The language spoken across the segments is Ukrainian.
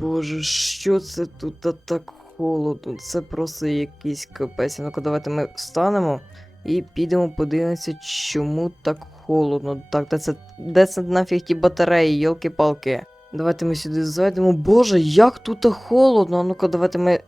боже, що це тут та так холодно? Це просто якийсь капець. Ну-ка, давайте ми встанемо і підемо подивимося, чому так холодно. Так, де це, де це нафіг ті батареї, йолки-палки. Давайте ми сюди зайдемо. Боже, як тут холодно. Ну-ка, давайте ми.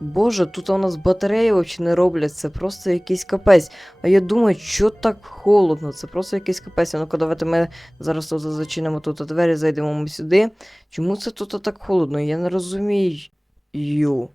Боже, тут у нас батареї взагалі не роблять, це просто якийсь капець. А я думаю, що так холодно, це просто якийсь капець. Ну-ка, давайте ми зараз тут зачинимо тут двері, зайдемо ми сюди. Чому це тут так холодно? Я не розумію.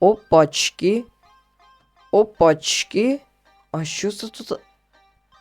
Опачки. Опачки. А що це тут?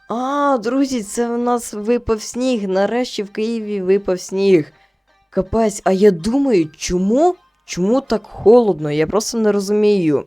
А, друзі, це в нас випав сніг. Нарешті в Києві випав сніг. Капець, а я думаю, чому? Чому так холодно? Я просто не розумію.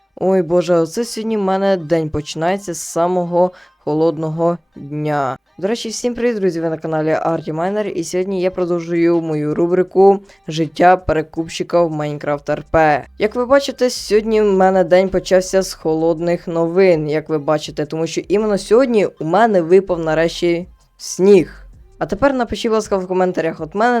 Ой боже, оце сьогодні в мене день починається з самого холодного дня. До речі, всім привіт, друзі! Ви на каналі Arty Miner, і сьогодні я продовжую мою рубрику Життя перекупщика в Minecraft RP. Як ви бачите, сьогодні в мене день почався з холодних новин, як ви бачите, тому що іменно сьогодні у мене випав нарешті сніг. А тепер напишіть, будь ласка, в коментарях. От мене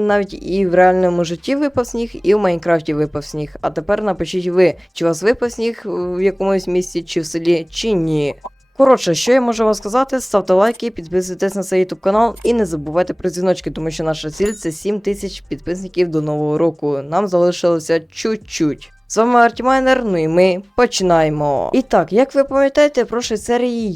навіть і в реальному житті випав сніг, і в Майнкрафті випав сніг. А тепер напишіть ви, чи у вас випав сніг в якомусь місті, чи в селі, чи ні. Коротше, що я можу вам сказати, ставте лайки, підписуйтесь на цей YouTube канал і не забувайте про дзвіночки, тому що наша ціль це 7 тисяч підписників до нового року. Нам залишилося чуть-чуть. З вами Артімайнер, ну і ми починаємо. І так, як ви пам'ятаєте, в прошлій серії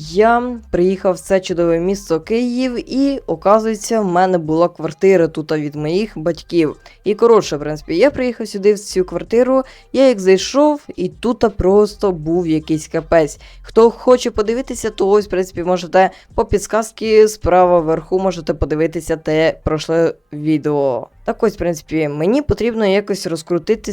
я приїхав в це чудове місто Київ, і оказується, в мене була квартира тут від моїх батьків. І коротше, в принципі, я приїхав сюди в цю квартиру, я як зайшов, і тут просто був якийсь капець. Хто хоче подивитися, то ось, в принципі, можете по підсказці справа вверху можете подивитися те прошле відео. Так ось, в принципі, мені потрібно якось розкрутити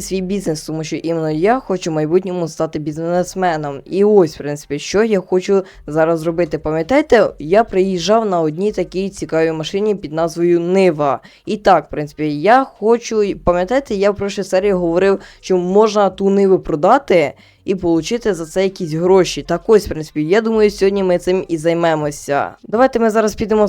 свій бізнес, тому що іменно я хочу в майбутньому стати бізнесменом. І ось, в принципі, що я хочу зараз зробити. Пам'ятаєте, я приїжджав на одній такій цікавій машині під назвою Нива. І так, в принципі, я хочу. Пам'ятаєте, я в прошлій серії говорив, що можна ту ниву продати і отримати за це якісь гроші. Так ось, в принципі, я думаю, сьогодні ми цим і займемося. Давайте ми зараз підемо,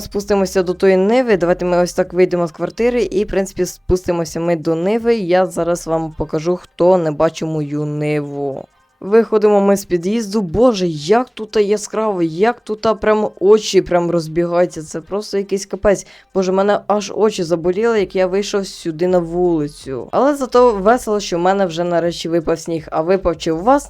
спустимося до тої ниви. Давайте ми ось так вийдемо з квартири і, в принципі, спустимося ми до ниви. Я зараз вам покажу, хто не бачив мою ниву. Виходимо ми з під'їзду. Боже, як тут яскраво, як тут прям очі прям розбігаються. Це просто якийсь капець. Боже, мене аж очі заболіли, як я вийшов сюди на вулицю. Але зато весело, що в мене вже нарешті випав сніг. А випав чи у вас?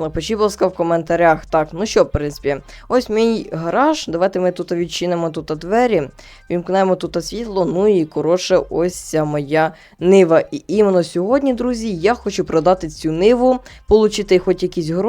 Напишіть, будь ласка, в коментарях. Так, ну що, в принципі, ось мій гараж. Давайте ми тут відчинимо тут двері, вімкнемо тут світло. Ну і коротше, ось ця моя нива. І іменно сьогодні, друзі, я хочу продати цю ниву, отримати хоч якісь гроші,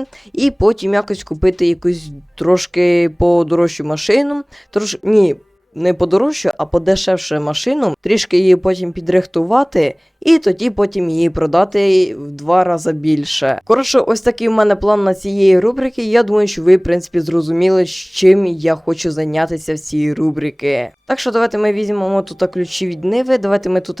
і потім якось купити якусь трошки подорожчу машину. Трош... Ні, не подорожчу, а подешевше машину, трішки її потім підрихтувати, і тоді потім її продати в два рази більше. Коротше, ось такий в мене план на цієї рубрики. Я думаю, що ви, в принципі, зрозуміли, чим я хочу зайнятися в цій рубрики. Так що давайте ми візьмемо тут ключі від Ниви, давайте ми тут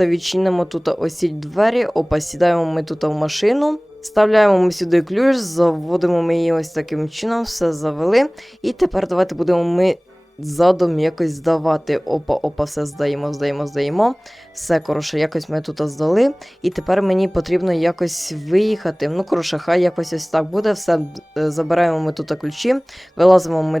відчинимо тут ось ці двері, опа, сідаємо ми тут в машину. Вставляємо ми сюди ключ, заводимо ми її ось таким чином, все завели. І тепер давайте будемо ми задом якось здавати. Опа, опа, все здаємо, здаємо, здаємо. Все, коротше, якось ми тут здали. І тепер мені потрібно якось виїхати. Ну, коротше, хай якось ось так буде. Все, е, забираємо ми тут ключі, вилазимо ми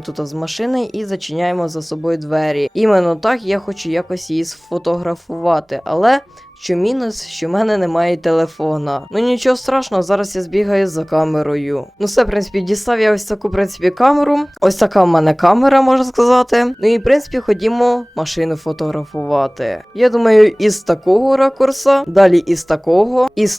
тут з машини і зачиняємо за собою двері. Іменно так я хочу якось її сфотографувати. Але. Що мінус, що в мене немає телефона. Ну нічого страшного, зараз я збігаю за камерою. Ну все, в принципі, дістав я ось таку, в принципі, камеру. Ось така в мене камера, можна сказати. Ну і в принципі, ходімо машину фотографувати. Я думаю, із такого ракурса, далі із такого, із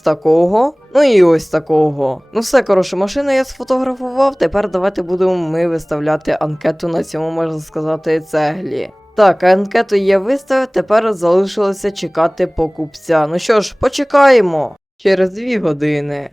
такого. Ну і ось такого. Ну все, коротше, машину я сфотографував. Тепер давайте будемо ми виставляти анкету на цьому, можна сказати, цеглі. Так, анкету я виставив, тепер залишилося чекати покупця. Ну що ж, почекаємо. Через дві години.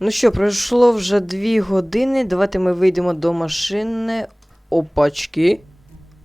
Ну що, пройшло вже дві години. Давайте ми вийдемо до машини. Опачки.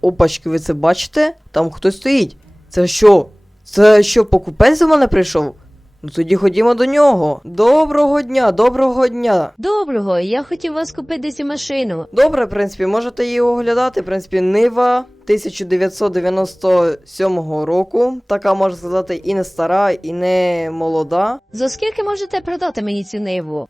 Опачки, ви це бачите? Там хтось стоїть. Це що? Це що, покупець до мене прийшов? Ну тоді ходімо до нього. Доброго дня, доброго дня. Доброго, я хотів вас купити цю машину. Добре, в принципі, можете її оглядати. В принципі, Нива 1997 року. Така можна сказати, і не стара, і не молода. За скільки можете продати мені цю ниву?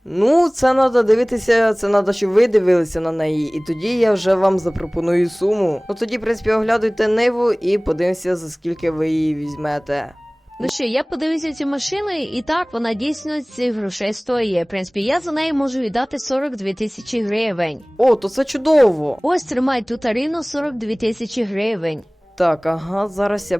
Ну, це треба дивитися, це треба, щоб ви дивилися на неї. І тоді я вже вам запропоную суму. Ну тоді, в принципі, оглядуйте Ниву і подивимося, за скільки ви її візьмете. Ну що, я подивився цю машину, і так вона дійсно цих грошей стоїть. В принципі, я за неї можу віддати 42 тисячі гривень. О, то це чудово! Ось тримай тут арину 42 тисячі гривень. Так, ага, зараз я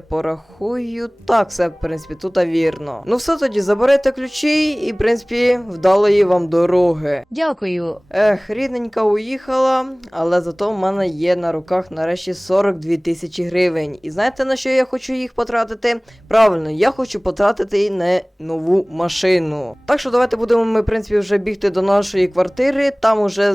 порахую. Так, все, в принципі, тут вірно. Ну все тоді, заберете ключі і, в принципі, вдалої вам дороги. Дякую. Ех, рідненька уїхала, але зато в мене є на руках нарешті 42 тисячі гривень. І знаєте на що я хочу їх потратити? Правильно, я хочу потратити на нову машину. Так що давайте будемо ми, в принципі, вже бігти до нашої квартири. Там уже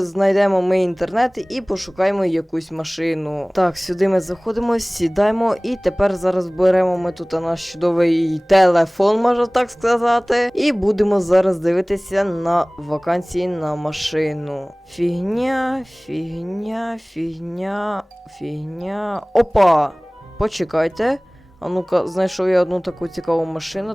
знайдемо ми інтернет і пошукаємо якусь машину. Так, сюди ми заходимо, сідаємо, і тепер зараз беремо ми тут наш чудовий телефон, можна так сказати. І будемо зараз дивитися на вакансії на машину. Фігня, фігня, фігня, фігня. Опа! Почекайте. А ну-ка, знайшов я одну таку цікаву машину.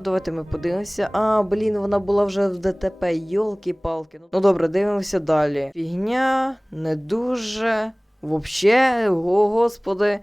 Давайте ми подивимося. А, блін, вона була вже в ДТП. Йолки-палки. Ну добре, дивимося далі. Фігня, не дуже. Вообще, о, господи.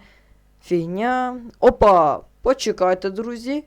Фігня. Опа! Почекайте, друзі.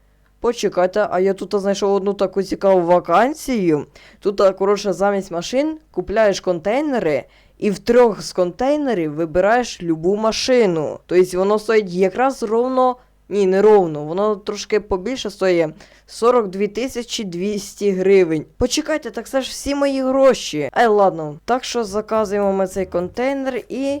Почекайте, а я тут знайшов одну таку цікаву вакансію. Тут, коротше, замість машин купляєш контейнери, і в трьох з контейнерів вибираєш любу машину. Тобто воно стоїть якраз ровно. Ні, не ровно, воно трошки побільше стоїть 42 тисячі 200 гривень. Почекайте, так це ж всі мої гроші. Ай, ладно. Так що заказуємо ми цей контейнер і.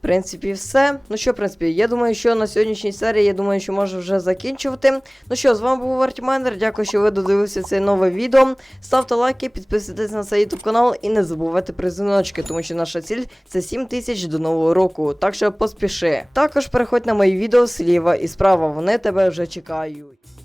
В принципі, все. Ну що, в принципі, я думаю, що на сьогоднішній серії, я думаю, що можу вже закінчувати. Ну що, з вами був Артмайнер. Дякую, що ви додивилися це нове відео. Ставте лайки, підписуйтесь на цей YouTube канал і не забувайте про дзвіночки, тому що наша ціль це 7 тисяч до нового року. Так що поспіши. Також переходь на мої відео зліва і справа, вони тебе вже чекають.